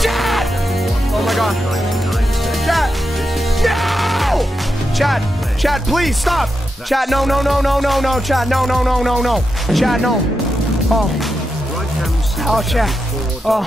Chad! Oh my god. Chad! No! Chad! Chad, please stop! Chad, no, no, no, no, no, no, Chad, no, no, no, no, no. Chad, no. Oh. Oh, Chad. Oh.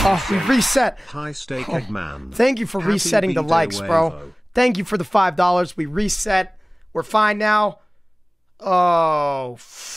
Oh, we reset. High Steak oh. Eggman. Thank you for resetting the likes, bro. Thank you for the five dollars. We reset. We're fine now. Oh fuck.